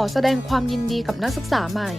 อแสดงความยินดีกับนักศึกษาใหม่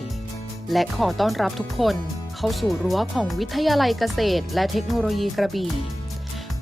และขอต้อนรับทุกคนเข้าสู่รั้วของวิทยาลัยเกษตร และเทคโนโลยีกระบี่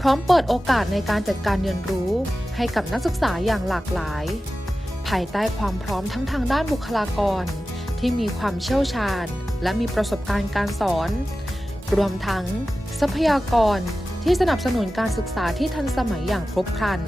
พร้อมเปิดโอกาสในการจัดการเรียนรู้ให้กับนักศึกษาอย่างหลากหลาย ภายใต้ความพร้อมทั้งทางด้านบุคลากร ที่มีความเชี่ยวชาญ และมีประสบการณ์การสอน รวมทั้ง ทรัพยากรที่สนับสนุนการศึกษาที่ทันสมัยอย่างครบครัน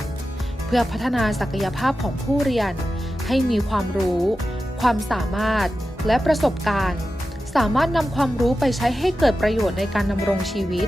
เพื่อพัฒนาศักยภาพของผู้เรียน ให้มีความรู้ ความสามารถและประสบการณ์ สามารถนำความรู้ไปใช้ให้เกิดประโยชน์ในการดำรงชีวิต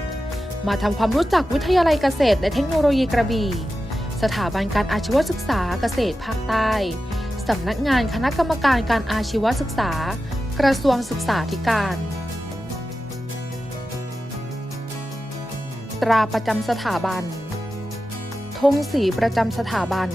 มาทำความรู้จักวิทยาลัยเกษตร และเทคโนโลยีกระบี่ สถาบันการอาชีวศึกษาเกษตรภาคใต้สำนักงานคณะกรรมการการอาชีวศึกษา กระทรวงศึกษาธิการ ตราประจำสถาบันธงสีประจำสถาบัน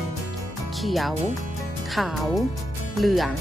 เขียว ขาว เหลือง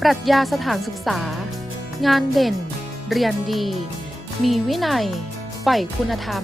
ปรัชญาสถานศึกษา งานเด่น เรียนดี มีวินัย ใฝ่คุณธรรม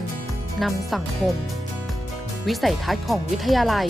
นำสังคม วิสัยทัศน์ของวิทยาลัย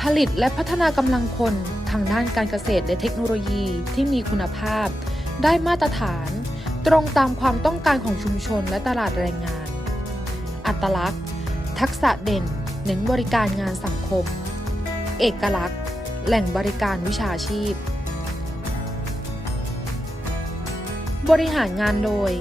ผลิตและพัฒนากำลังคนทางด้านการเกษตรและเทคโนโลยีที่มีคุณภาพ ได้มาตรฐาน ตรงตามความต้องการของชุมชนและตลาดแรงงาน อัตลักษณ์ ทักษะเด่น เน้นบริการงานสังคม เอกลักษณ์ แหล่งบริการวิชาชีพ บริหารงานโดย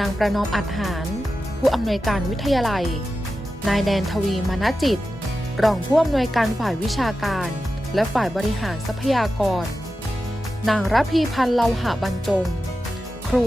นางประนอมอัดหาร ผู้อำนวยการวิทยาลัย นายแดนทวีมณจิต รองผู้อำนวยการฝ่ายวิชาการ และฝ่ายบริหารทรัพยากร นางรพีพันธ์เลาหะบรรจง ครู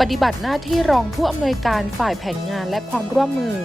ปฏิบัติหน้าที่รองผู้อำนวยการฝ่ายแผนงานและความร่วมมือ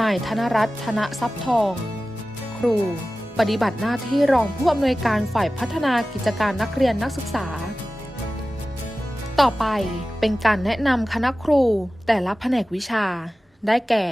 นายธนรัตน์ธนทรัพย์ทอง ครู ปฏิบัติหน้าที่รองผู้อำนวยการฝ่ายพัฒนากิจการนักเรียนนักศึกษา ต่อไปเป็นการแนะนำคณะครูแต่ละแผนกวิชา ได้แก่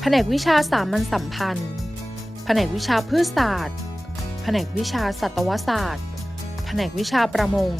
แผนกวิชาสามัญสัมพันธ์ แผนกวิชาพืชศาสตร์ แผนกวิชาสัตวศาสตร์ แผนกวิชาประมง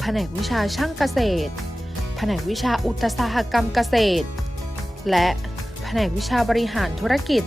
แผนกวิชาช่างเกษตร แผนกวิชาอุตสาหกรรมเกษตร และแผนกวิชาบริหารธุรกิจ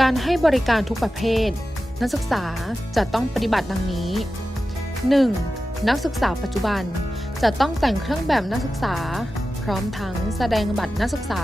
การให้บริการทุกประเภท นักศึกษาจะต้องปฏิบัติดังนี้ 1. นักศึกษาปัจจุบันจะต้องแต่งเครื่องแบบนักศึกษา พร้อมทั้งแสดงบัตรนักศึกษา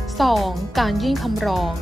2. การยื่นคำร้อง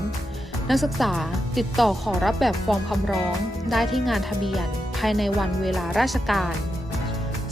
นักศึกษาติดต่อขอรับแบบฟอร์มคำร้องได้ที่งานทะเบียนภายในวันเวลาราชการ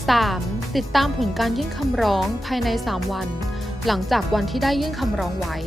3. ติดตามผลการยื่นคำร้องภายใน 3 วัน หลังจากวันที่ได้ยื่นคำร้องไว้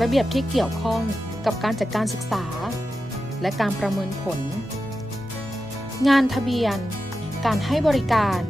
ระเบียบที่เกี่ยวข้องกับการจัดการศึกษา และการประเมินผล งานทะเบียน การให้บริการ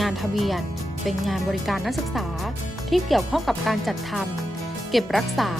งานทะเบียน เป็นงานบริการนักศึกษาที่เกี่ยวข้องกับการจัดทำเก็บรักษา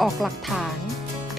ออกหลักฐาน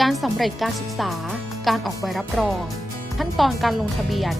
การสำเร็จการศึกษา การออกใบรับรอง ขั้นตอนการลงทะเบียน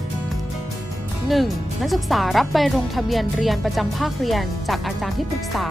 1. นักศึกษารับใบลงทะเบียนเรียนประจำภาคเรียนจากอาจารย์ที่ปรึกษา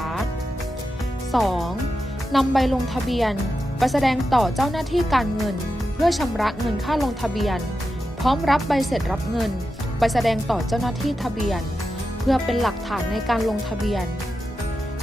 2. นำใบลงทะเบียน ไปแสดงต่อเจ้าหน้าที่การเงิน เพื่อชำระเงินค่าลงทะเบียน พร้อมรับใบเสร็จรับเงิน ไปแสดงต่อเจ้าหน้าที่ทะเบียน เพื่อเป็นหลักฐานในการลงทะเบียน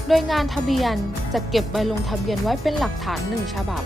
โดยงานทะเบียนจะเก็บใบลงทะเบียนไว้เป็นหลักฐานหนึ่งฉบับ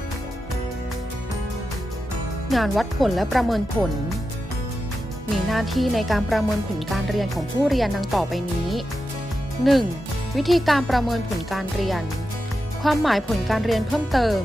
งานวัดผลและประเมินผล มีหน้าที่ในการประเมินผลการเรียนของผู้เรียนดังต่อไปนี้ 1. วิธีการประเมินผลการเรียน ความหมายผลการเรียนเพิ่มเติม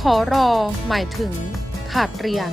ขอรอ หมายถึง ขาดเรียน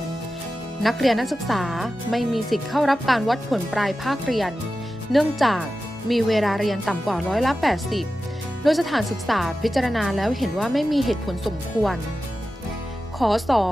นักเรียนนักศึกษาไม่มีสิทธิ์เข้ารับการวัดผลปลายภาคเรียน เนื่องจากมีเวลาเรียนต่ำกว่าร้อยละ 80 โดยสถานศึกษาพิจารณาแล้วเห็นว่าไม่มีเหตุผลสมควร ขอสอ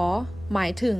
หมายถึง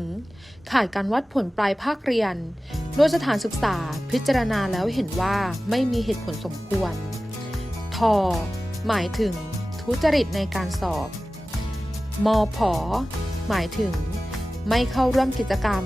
ขาดการวัดผลปลายภาคเรียน โดยสถานศึกษาพิจารณาแล้วเห็นว่าไม่มีเหตุผลสมควร ทอ หมายถึง ทุจริตในการสอบ มอผอหมายถึง ไม่เข้าร่วมกิจกรรม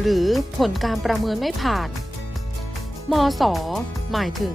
หรือผลการประเมินไม่ผ่าน มสหมายถึง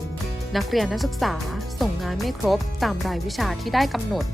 นักเรียนนักศึกษาส่งงานไม่ครบตามรายวิชาที่ได้กำหนด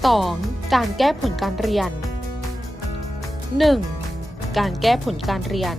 2. การแก้ผลการเรียน 1. การแก้ผลการเรียน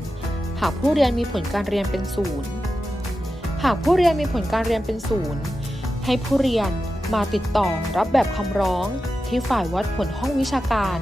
หากผู้เรียนมีผลการเรียนเป็นศูนย์หากผู้เรียนมีผลการเรียนเป็นศูนย์ให้ผู้เรียน มาติดต่อรับแบบคำร้องที่ฝ่ายวัดผลห้องวิชาการ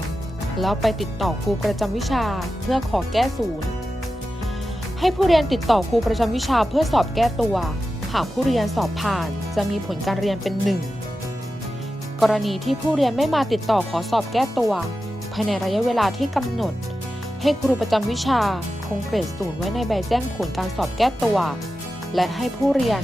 แล้วไปติดต่อครูประจำวิชาเพื่อขอแก้ศูนย์ ให้ผู้เรียนติดต่อครูประจำวิชาเพื่อสอบแก้ตัว หากผู้เรียนสอบผ่านจะมีผลการเรียนเป็นหนึ่งกรณีที่ผู้เรียนไม่มาติดต่อขอสอบแก้ตัว ภายในระยะเวลาที่กำหนด ให้ครูประจำวิชาคงเกรดศูนย์ไว้ในใบแจ้งผลการสอบแก้ตัว และให้ผู้เรียน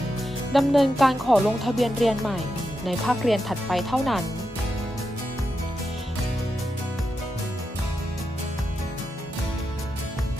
ดำเนินการขอลงทะเบียนเรียนใหม่ ในภาคเรียนถัดไปเท่านั้น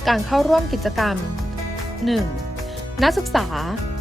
การเข้าร่วมกิจกรรม 1. นักศึกษา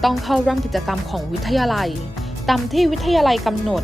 ต้องเข้าร่วมกิจกรรมของวิทยาลัย ตามที่วิทยาลัยกำหนด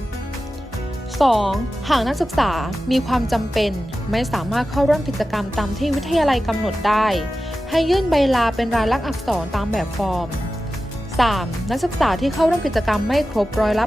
2. หากนักศึกษามีความจำเป็น ไม่สามารถเข้าร่วมกิจกรรมตามที่วิทยาลัยกำหนดได้ ให้ยื่นใบลาเป็นรายลักษณ์อักษรตามแบบฟอร์ม 3. นักศึกษาที่เข้าร่วมกิจกรรมไม่ครบร้อยละ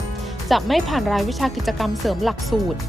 80 จะไม่ผ่านรายวิชากิจกรรมเสริมหลักสูตร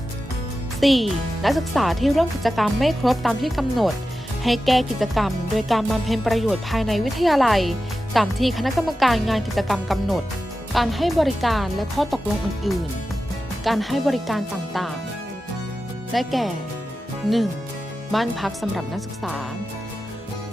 4. นักศึกษาที่ร่วมกิจกรรมไม่ครบตามที่กำหนด ให้แก้กิจกรรม โดยการบำเพ็ญประโยชน์ภายในวิทยาลัย ตามที่คณะกรรมการงานกิจกรรมกำหนด การให้บริการและข้อตกลงอื่น ๆ การให้บริการต่างๆ ได้แก่ 1. บ้านพักสำหรับนักศึกษา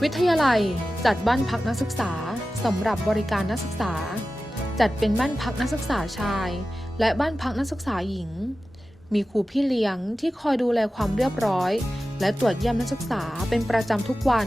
วิทยาลัยจัดบ้านพักนักศึกษา สำหรับบริการนักศึกษา จัดเป็นบ้านพักนักศึกษาชาย และบ้านพักนักศึกษาหญิง มีครูพี่เลี้ยงที่คอยดูแลความเรียบร้อย และตรวจเยี่ยมนักศึกษาเป็นประจำทุกวัน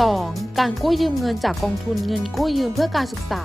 2. การกู้ยืมเงินจากกองทุนเงินกู้ยืมเพื่อการศึกษา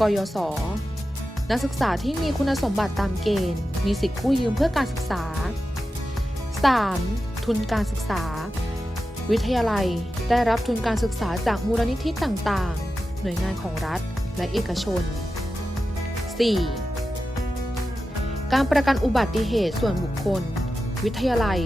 กยศ นักศึกษาที่มีคุณสมบัติตามเกณฑ์ มีสิทธิกู้ยืมเพื่อการศึกษา 3. ทุนการศึกษา วิทยาลัยได้รับทุนการศึกษาจากมูลนิธิต่างๆ หน่วยงานของรัฐและเอกชน 4. การประกันอุบัติเหตุส่วนบุคคล วิทยาลัย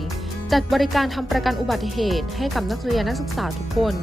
จัดบริการทำประกันอุบัติเหตุให้กับนักเรียนนักศึกษาทุกคน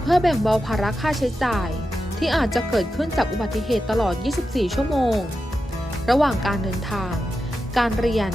เพื่อแบ่งเบาภาระค่าใช้จ่าย ที่อาจจะเกิดขึ้นจากอุบัติเหตุตลอด 24 ชั่วโมง ระหว่างการเดินทาง การเรียน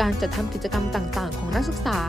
การจัดทำกิจกรรมต่างๆ ของนักศึกษา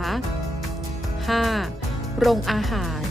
5. โรงอาหาร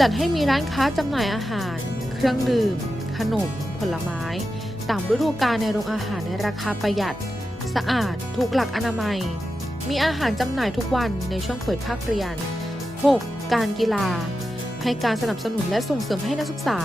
จัดให้มีร้านค้าจำหน่ายอาหาร เครื่องดื่ม ขนม ผลไม้ ตามฤดูกาลในโรงอาหารในราคาประหยัด สะอาดถูกหลักอนามัย มีอาหารจำหน่ายทุกวันในช่วงเปิดภาคเรียน 6. การกีฬา ให้การสนับสนุนและส่งเสริมให้นักศึกษา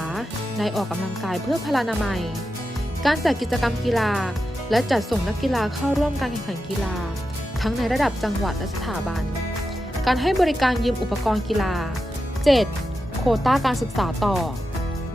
ได้ออกกำลังกายเพื่อพลานามัย การจัดกิจกรรมกีฬา และจัดส่งนักกีฬาเข้าร่วมการแข่งขันกีฬา ทั้งในระดับจังหวัดและสถาบัน การให้บริการยืมอุปกรณ์กีฬา 7. โคต้าการศึกษาต่อ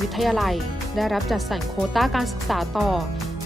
วิทยาลัย ได้รับจัดสรรโคต้าการศึกษาต่อ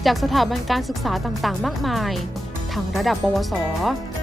จากสถาบันการศึกษาต่างๆ มากมาย ทั้งระดับปวส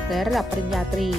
และระดับปริญญาตรี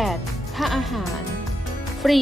8. ค่าอาหาร ฟรี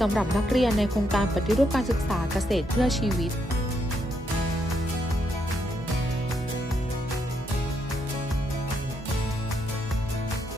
สำหรับนักเรียนในโครงการปฏิรูปการศึกษาเกษตรเพื่อชีวิต